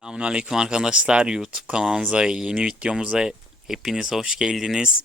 Selamünaleyküm arkadaşlar YouTube kanalımıza yeni videomuza hepiniz hoş geldiniz.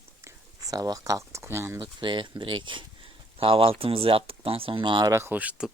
Sabah kalktık uyandık ve direkt kahvaltımızı yaptıktan sonra ara koştuk.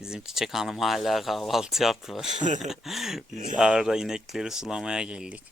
Bizim Çiçek Hanım hala kahvaltı yapıyor. Biz arada inekleri sulamaya geldik.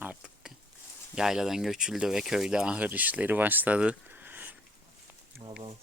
Artık yayladan göçüldü ve köyde ahır işleri başladı. Babam.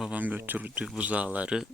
Babam götürdü buzağları.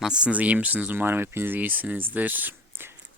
Nasılsınız iyi misiniz? Umarım hepiniz iyisinizdir.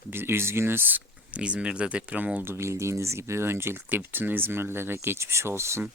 Biz üzgünüz. İzmir'de deprem oldu bildiğiniz gibi. Öncelikle bütün İzmirlilere geçmiş olsun.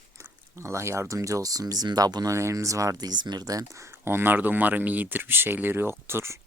Allah yardımcı olsun. Bizim de abonelerimiz vardı İzmir'den. Onlar da umarım iyidir bir şeyleri yoktur.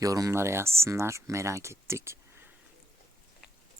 Yorumlara yazsınlar. Merak ettik.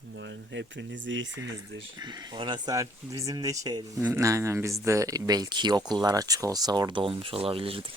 Umarım hepiniz iyisinizdir. Ona saat bizim de şeyimiz. Aynen biz de belki okullar açık olsa orada olmuş olabilirdik.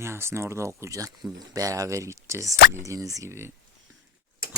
Yasin orada okuyacak. Beraber gideceğiz bildiğiniz gibi.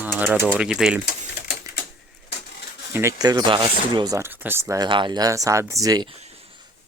Ağara doğru gidelim. İnekleri daha sürüyoruz arkadaşlar hala. Sadece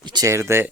içeride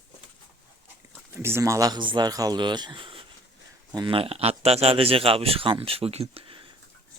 bizim ala kızlar kalıyor. Onlar hatta sadece kabuş kalmış bugün.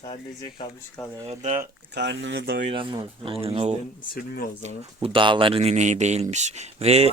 Sadece kamış kalıyor. O da karnını doyuran olur. Aynen, o o- sürmüyoruz onu. Bu dağların ineği değilmiş. Ve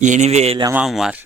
yeni bir eleman var.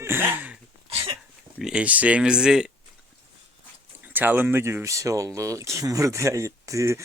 bir eşeğimizi çalındı gibi bir şey oldu. Kim buraya gitti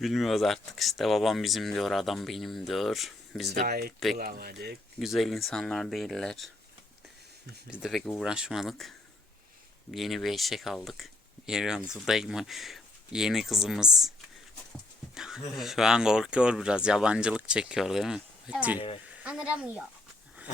bilmiyoruz artık. İşte babam bizim diyor, adam benim diyor. Biz de Şahit pek bulamadık. güzel insanlar değiller. Biz de pek uğraşmadık. Yeni bir eşek aldık. Yanımızda yeni kızımız. Şu an korkuyor biraz. Yabancılık çekiyor değil mi? Betül. Evet. Anıramıyor.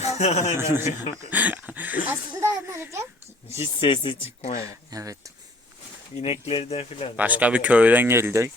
Aslında anıracağım. Hiç sesi çıkmıyor. Evet. İneklerden filan. Başka bir köyden geldi.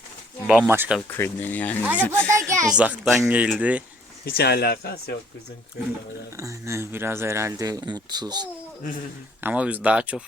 Bambaşka bir köyden yani. Bizim Arabada geldi. uzaktan geldi. Hiç alakası yok bizim köylerle. Aynen biraz herhalde umutsuz. Ama biz daha çok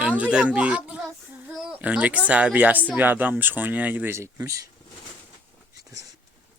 önceden bir önceki sahibi yaşlı bir adammış Konya'ya gidecekmiş. İşte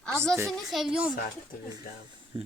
Ablasını seviyorum. Sarktı bizden.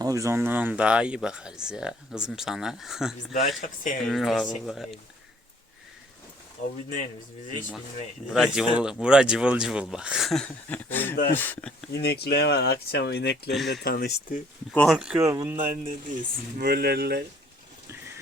ama biz ondan daha iyi bakarız ya. Kızım sana. Biz daha çok severiz. Vallahi. eşekleri. O bilmeyiz. Biz bizi hiç bilmeyiz. bura cıvıl, bura cıvıl cıvıl bak. Burada inekler var. Akşam ineklerle tanıştı. Korkuyor. Bunlar ne diyorsun? Böyleler.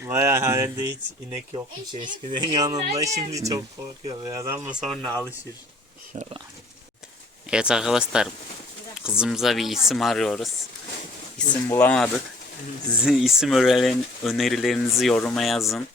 Baya hayalde hiç inek yokmuş eskiden yanında. Şimdi çok korkuyor. Adam da sonra alışır. Evet arkadaşlar kızımıza bir isim arıyoruz. İsim bulamadık. Sizin isim önerilerinizi yoruma yazın.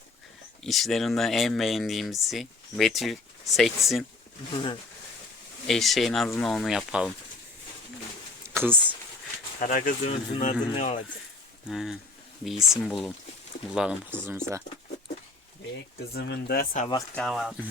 İşlerinden en beğendiğimizi Betül seçsin. Eşeğin adını onu yapalım. Kız. Kara kızımızın adı ne olacak? He, bir isim bulun. Bulalım kızımıza. Ve kızımın da sabah kahvaltı.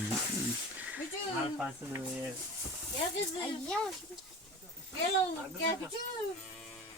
Arpasını ver. Ya kızım. Gel oğlum gel.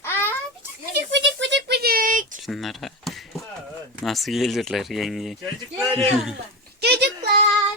Aa bıcık bıcık bıcık bıcık bıcık. Şunlara nasıl gelirler yenge. Çocuklarım. Çocuklar.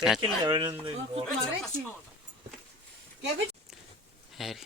Çekil de. Her,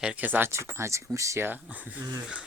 herkes açık acıkmış ya.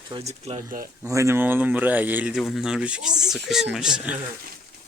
Çocuklar da. Benim oğlum buraya geldi bunlar üç kişi sıkışmış.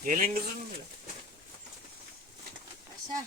Gelin kızım mı? Aşağı.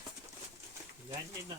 Gel gel.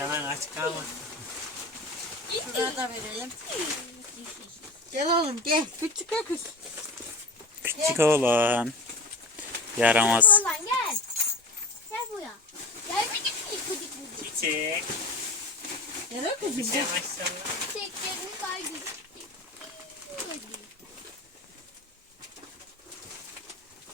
Hemen aç kalma. Şuraya da verelim. Gel oğlum gel. Küçük öküz. Küçük oğlan. Yaramaz. Oğlan gel. Gel buraya. Gel bıcık bıcık bıcık bıcık. Çiçek. Gel öküzüm maşallah.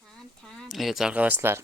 Tamam tamam Evet arkadaşlar.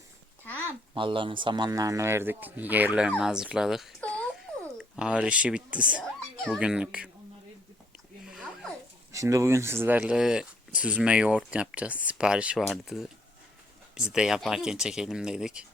Malların samanlarını verdik. Yerlerini hazırladık. Ağır işi bitti bugünlük. Şimdi bugün sizlerle süzme yoğurt yapacağız. Sipariş vardı. Biz de yaparken çekelim dedik.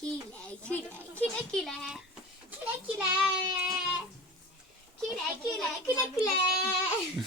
Kile kile kile kile kile kile kile kile kile kile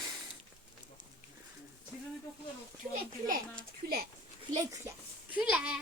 küle küle küle. Küle küle küle. Küle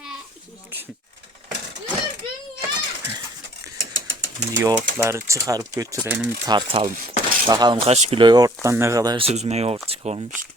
yoğurtları çıkarıp götürelim tartalım. Bakalım kaç kilo yoğurttan ne kadar süzme yoğurt çıkıyormuş.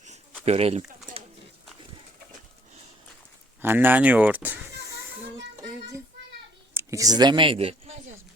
Görelim. Anne hani yoğurt? İkisi de miydi? Yapmayacağız mı?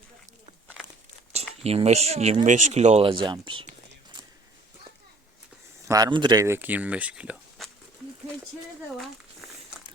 25 25 kilo olacakmış. Var mıdır evdeki 25 kilo? Bir peçete de var.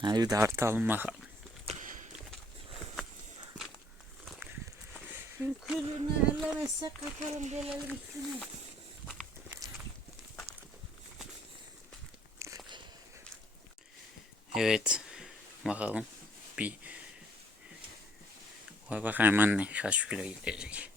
Hadi bir tartalım bakalım. Bir kürünü ellemezsek katalım gelelim üstüne. Evet. Bakalım. Bir Koy bakayım anne kaç kilo gidecek.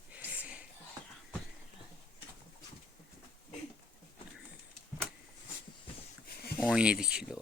On yedi kilo.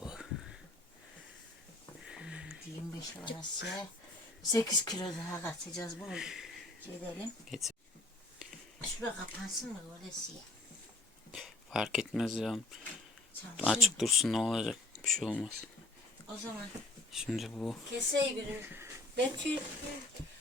25 arası. 8 kilo daha katacağız bunu. Gidelim. Getir. Şurada kapansın mı orası? Fark etmez ya. Çalışıyor. Açık dursun ne olacak? Bir şey olmaz. O zaman Şimdi bu keseyi bir Betül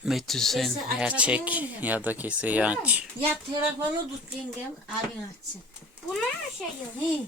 Betül sen ya çek ya da keseyi aç. ya telefonu tut yengem abin açsın. Bunu mu şey yok? He.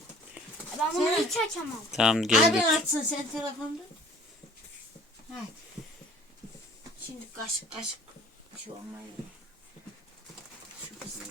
Ben bunu Sen- hiç açamam. Tamam geldik. açsın sen tut. Haydi. Şimdi kaşık kaşık şu olmayı. Şu kızım.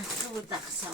Ah, Kıvırdak sağ ol.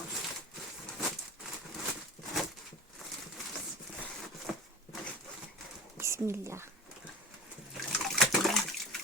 Bismillah.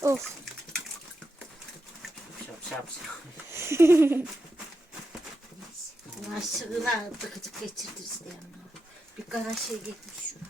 Of. Aşığına tıkıcık geçirtirsin yanına. Bir kara şey gitmiş şuna.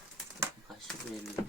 Kaşık verelim.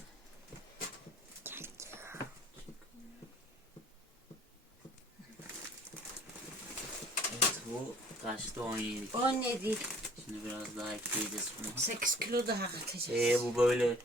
Evet bu kaçtı 17. O ne değil? Şimdi biraz daha ekleyeceğiz bunu. 8 kilo daha katacağız. Ee bu böyle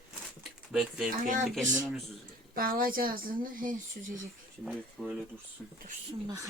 bekleyip Ana, kendi bir- kendine mi süzüyor? Bağlayacağız ağzını he süzecek. Şimdi böyle dursun. Dursun bak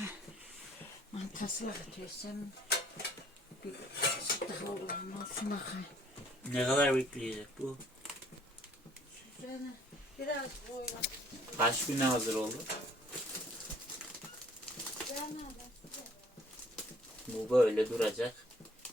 ha. Mantasıyla katıyorsam bir süt daha olur olsun bak ha. Ne kadar bekleyecek bu? Üzerine biraz koyalım. Kaç güne hazır oldu? Bu böyle duracak.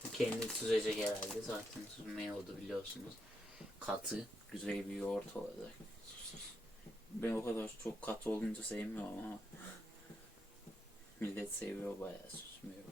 Bu kendi süzecek herhalde. Zaten süzmeye oldu biliyorsunuz. Katı, güzel bir yoğurt olacak. Ben o kadar çok katı olunca sevmiyorum ama millet seviyor bayağı süzmüyor.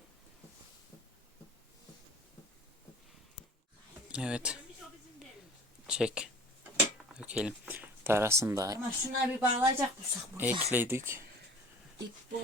Evet. Çek. Dökelim. Darasını da Ama şuna bir bağlayacak bulsak burada. ekledik. Bu.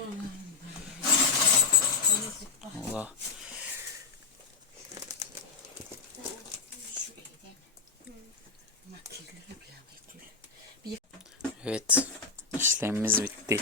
Allah. Şu elden. Makyajlı bir Betül. Evet. işlemimiz bitti.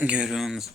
Görüyorsunuz.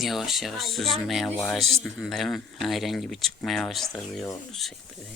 Yavaş yavaş süzmeye başladı değil mi? Ayran gibi çıkmaya başladı yoğurt şekli.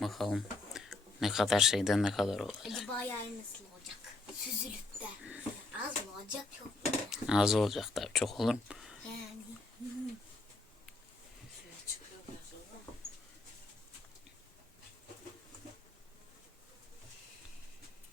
Bakalım ne kadar şeyden ne kadar olacak. Acaba yani nasıl olacak? Süzülüp de az mı olacak çok mu? Az olacak tabii çok olur mu? Yani.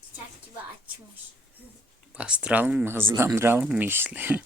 Çiçek gibi açmış. Bastıralım mı hızlandıralım mı işle?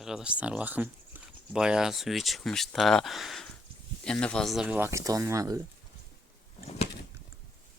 Arkadaşlar bakın bayağı suyu çıkmış daha en de fazla bir vakit olmadı.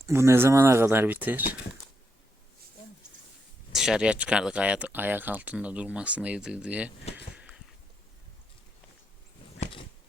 Bu ne zamana kadar biter? Dışarıya çıkardık ayak, ayak altında durmasınaydı diye.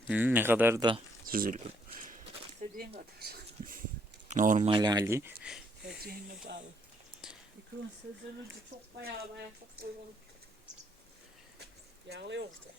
Hı, ne kadar da süzülüyor. İstediğin kadar. Normal hali. Bağlı. Bir gün süzülünce çok bayağı bayağı çok koyulur. Yağlı yoktu.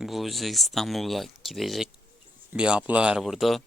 Bu İstanbul'a gidecek bir abla var burada.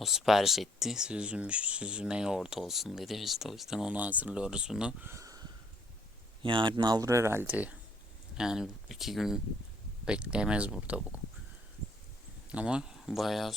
O sipariş etti. Süzülmüş süzme yoğurt olsun dedi. Biz de o yüzden onu hazırlıyoruz bunu. Yarın alır herhalde. Yani iki gün bekleyemez burada bu. Ama bayağı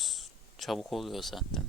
çabuk oluyor zaten.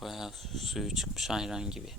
Bayağı su- suyu çıkmış ayran gibi.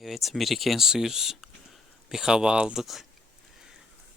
Evet biriken suyuz. Bir kaba aldık.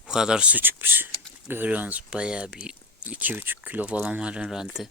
Bu kadar su çıkmış. Görüyorsunuz bayağı bir iki buçuk kilo falan var herhalde.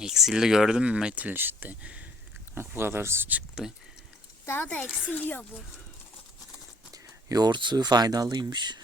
Eksildi gördün mü Metin işte. Bak bu kadar su çıktı. Daha da eksiliyor bu. Yoğurt suyu faydalıymış.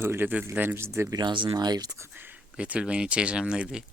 Öyle dediler biz de birazını ayırdık. Betül ben içeceğim dedi.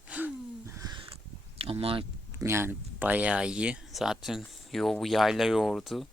Ama yani bayağı iyi. Zaten yo bu yayla yoğurdu.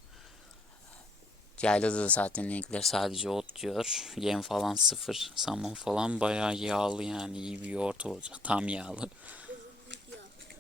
Yaylada da zaten inekler sadece ot yiyor. Yem falan sıfır. Saman falan bayağı yağlı yani iyi bir yoğurt olacak. Tam yağlı.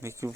Peki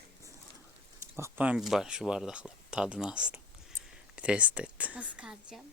bak ben bir bak şu bardakla tadı nasıl? Bir test et. Nasıl kalacağım?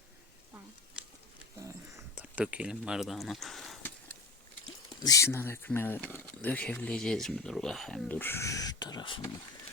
Dökelim bardağına. Dışına dökme, dökebileceğiz mi? Dur bakayım dur tarafını.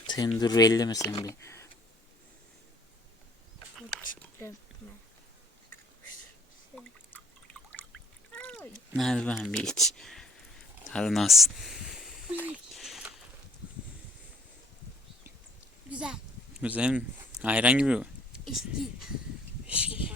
Sen dur belli mi sen bir? Hadi ben bir iç. Hadi nasıl? Güzel. Güzel mi? Ayran gibi mi? İçki. İşki.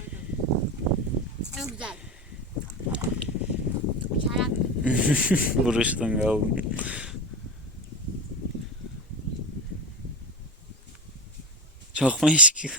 Çok güzel. Şarap. Vuruştun. Çok mu eşki?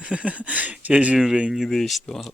Çocuğun rengi değişti valla.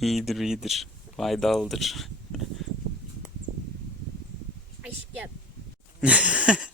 iyidir iyidir. Faydalıdır. İçki.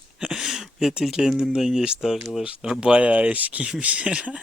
Betül kendinden geçti arkadaşlar. Bayağı eşkiymiş herhalde.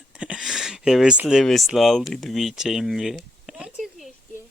hevesli hevesli aldıydı bir içeyim diye. Ne çıkıyor içki?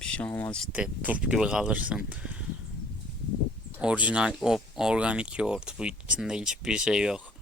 Bir şey olmaz işte. Turp gibi kalırsın. Orijinal, o, organik yoğurt. Bu içinde hiçbir şey yok.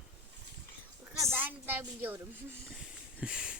Bu kadar da biliyorum.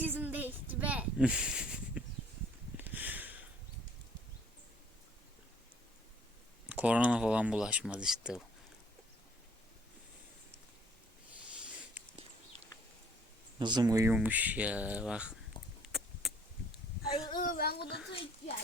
Yüzüm değişti be. Korona falan bulaşmaz işte. Kızım uyumuş ya bak. Ay ben su içeceğim.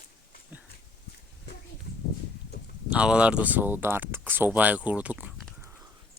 Havalar da soğudu artık. Sobayı kurduk.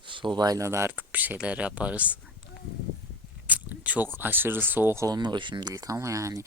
Sobayla da artık bir şeyler yaparız. Çok aşırı soğuk olmuyor şimdilik ama yani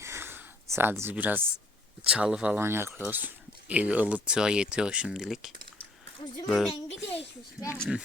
sadece biraz çalı falan yakıyoruz. Evi ılıtıyor yetiyor şimdilik. Yüzümün Böyle- rengi değişmiş be.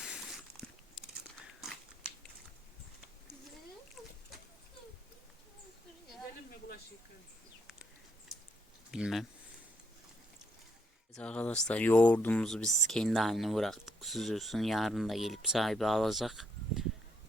Bilmem. Evet arkadaşlar yoğurdumuzu biz kendi haline bıraktık. Süzülsün yarın da gelip sahibi alacak.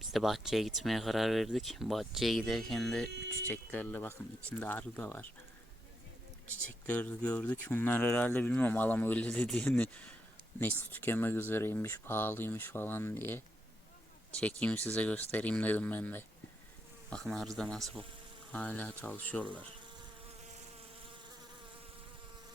Biz de bahçeye gitmeye karar verdik. Bahçeye giderken de çiçeklerle bakın içinde arı da var. Çiçekleri gördük. Bunlar herhalde bilmiyorum alam öyle dediğini. Nesli tükenmek üzereymiş, pahalıymış falan diye. Çekeyim size göstereyim dedim ben de. Bakın arı da nasıl hala çalışıyorlar.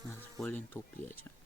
Nasıl polen toplayacağım.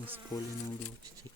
Nasıl polen oldu o çiçek.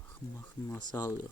Bakın bakın nasıl alıyor.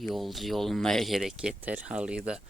Yolcu yolunmaya gerek yeter. Halıyı da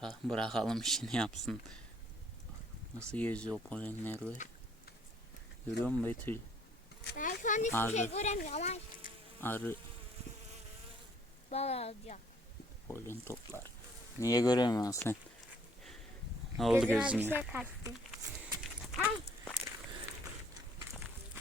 bıra- bırakalım işini yapsın. Nasıl geziyor polenlerle? Görüyor musun Betül? Ben şu an hiçbir Arı. şey göremiyorum. Arı bal alacağım. polen toplar. Niye göremiyorsun sen? Ne oldu Gözüme gözüne? bir şey kaçtı. Ay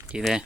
Gide.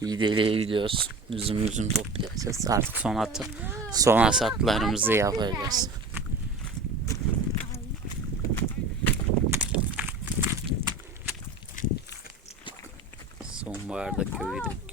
İdeli'ye gidiyoruz. Üzüm üzüm toplayacağız. Artık son atı, son hasatlarımızı yapacağız.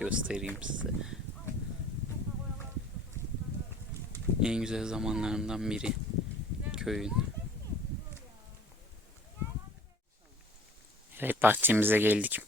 Göstereyim size. En güzel zamanlarından biri köyün. Evet bahçemize geldik.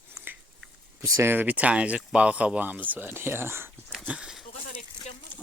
Bu sene de bir tanecik bal kabağımız var ya.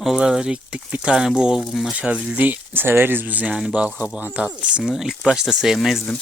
O kadar ektik bir tane bu olgunlaşabildi. Severiz biz yani bal kabağın tatlısını. İlk başta sevmezdim.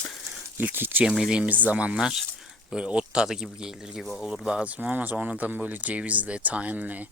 İlk hiç yemediğimiz zamanlar. Böyle ot tadı gibi gelir gibi olurdu ağzıma ama sonradan böyle cevizle, tahinle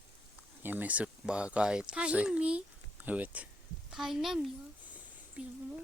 yemesi gayet güzel. Tahin mi? Evet. Tahinle mi ya? Biz bunu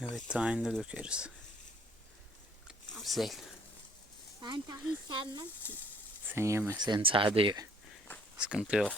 Evet tahin de dökeriz. Güzel. ben tahin sevmem ki. Sen yeme. Sen sade ye. Sıkıntı yok.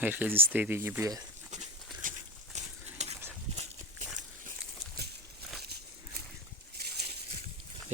Herkes istediği gibi ye.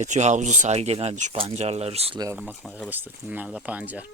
Şu havuzu sahil genelde şu pancarları sulayalım bakın arkadaşlar. Bunlar da pancar.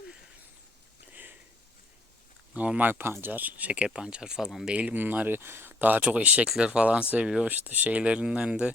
Normal pancar. Şeker pancar falan değil. Bunları daha çok eşekler falan seviyor. İşte şeylerinden de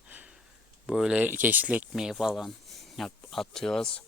böyle keşli ekmeği falan yap, atıyoruz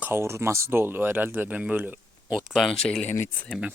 kavurması da oluyor herhalde de ben böyle otların şeylerini hiç sevmem.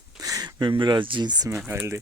ben biraz cinsim herhalde.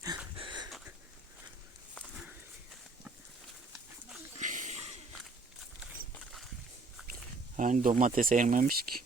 Hani domates ermemiş ki.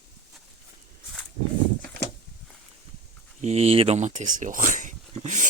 İyi domates yok.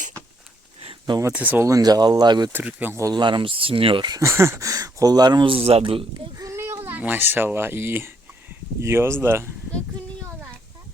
domates olunca Allah götürürken kollarımız sünüyor. kollarımız uzadı. Dökünüyorlar. Maşallah iyi. Yiyoruz da.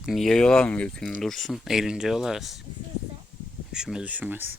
Niye yolalım gökünü dursun erince yolarız. Üşümez üşümez.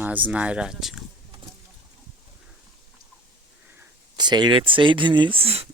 Ağzını ayrı aç. Seyretseydiniz.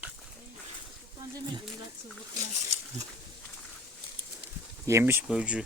Yemiş bölcü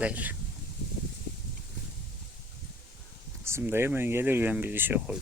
der. Kızım da hemen gelir ben bir işe koy.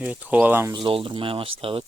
Evet kovalarımızı doldurmaya başladık.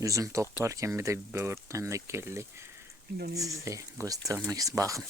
Üzüm toplarken bir de bir böğürtlen de geldi. Size göstermek istedim. Bakın.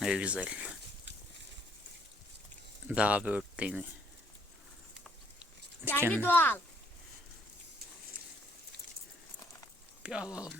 Ne güzel. Dağ böğürtleni. Yani doğal. Bir alalım.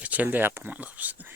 Reçel de yapamadık bu sene.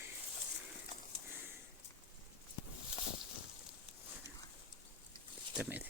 Demedi.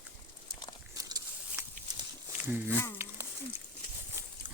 Hı -hı.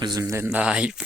Üzümden daha iyi.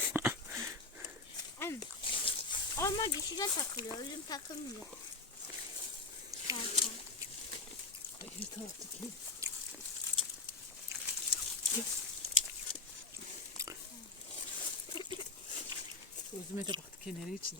Ama dişine takılıyor. Üzüm takılmıyor. Gözüme de baktı kenarı için.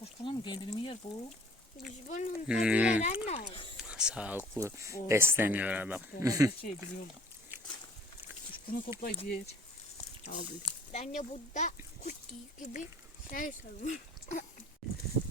Koştuna mı kendini mi yer bu? Hmm. tadı öğrenmez. Sağlıklı O- besleniyor adam. Doğal şey biliyorum. Bunu toplayıp yer. Aldı. Ben de burada kuş gibi şey sanırım.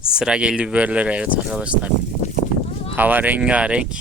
Sıra geldi biberlere evet arkadaşlar. Hava rengarenk.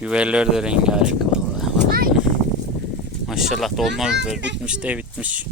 Biberler de rengarenk. Maşallah dolma biber bitmiş de bitmiş.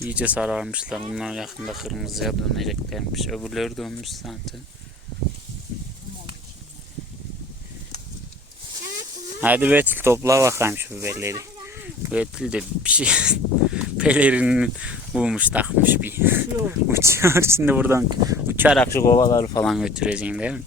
İyice sararmışlar. Bunlar yakında kırmızıya döneceklermiş. Öbürleri dönmüş zaten. Hadi Betül topla bakayım şu biberleri. Betül de bir şey pelerini bulmuş takmış bir. Uçuyor şimdi buradan uçarak şu kovaları falan götüreceksin değil mi?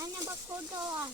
Anne bak orada var.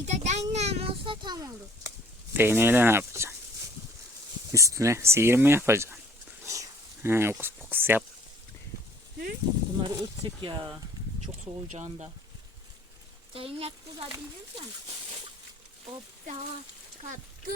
Bir de dennem olsa tam olur. Peynirle ne yapacaksın? Üstüne sihir mi yapacaksın? He, okus pokus yap. Bunları örtsek ya. Çok soğuyacağında. Zeynep bulabilirsin. Hoppa kaptı.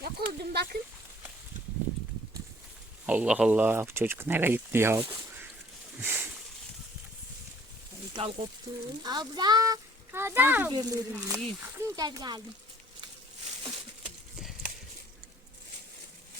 Ne koydum bakın. Allah Allah bu çocuk nereye gitti ya? Dal koptu. Abla. Hadi. biberleri iyi. Güzel geldim.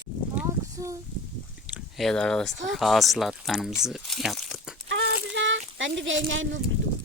Bak su. Evet arkadaşlar hasılatlarımızı yaptık. Abla. Ben de beğenlerimi buldum.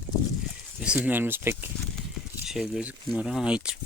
Üzümlerimiz pek şey gözükmüyor ama hiç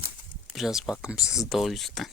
biraz bakımsız da o yüzden.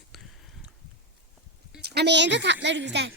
Ama yine de tatları güzel.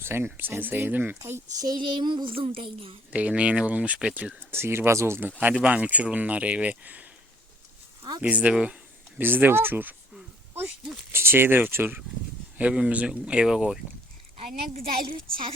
Sen, sen sevdin mi? Şey- Şeylerimi buldum değneği. Değneğini yeni bulmuş Betül. Sihirbaz oldu. Hadi ben uçur bunları eve. Biz de bu. Bizi de uçur. Uçtu. Çiçeği de uçur. Hepimizi eve koy. Anne güzel uçar.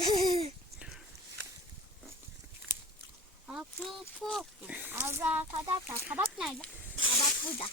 Abla kadar kabak nerede? Kabak burada.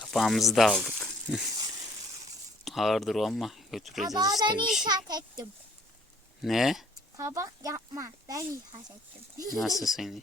Kapağımızı da aldık. Ağırdır o ama götüreceğiz Kabağı işte ben icat ettim. Ne? Kabak yapma. Ben icat ettim. Nasıl seni?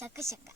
şaka şaka.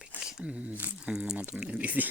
Peki. Hmm, anlamadım ne dedi.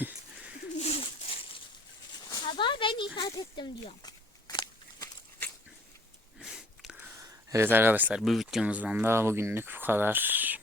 Kabağı ben icat ettim diyorum. Evet arkadaşlar bu videomuzdan da bugünlük bu kadar.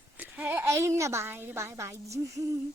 Elimle bay bay bay.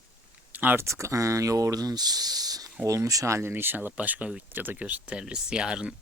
Artık e, yoğurdun s- olmuş halini inşallah başka bir videoda gösteririz. Yarın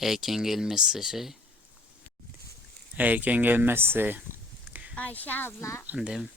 erken gelmezse şey. Erken gelmezse Ayşe abla. annem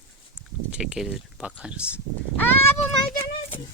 çekeriz bakarız. Aa bu maydanoz.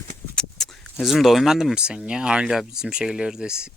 Kızım doymadın mı sen ya? Hala bizim şeylerdesin.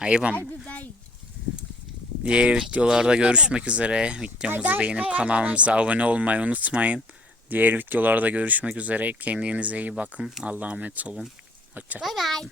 Ayıp ama. Ay biber. Diğer videolarda görüşmek üzere. Videomuzu beğenip kanalımıza abone olmayı unutmayın. Diğer videolarda görüşmek üzere. Kendinize iyi bakın. Allah'a emanet olun. Hoşça Bay bay.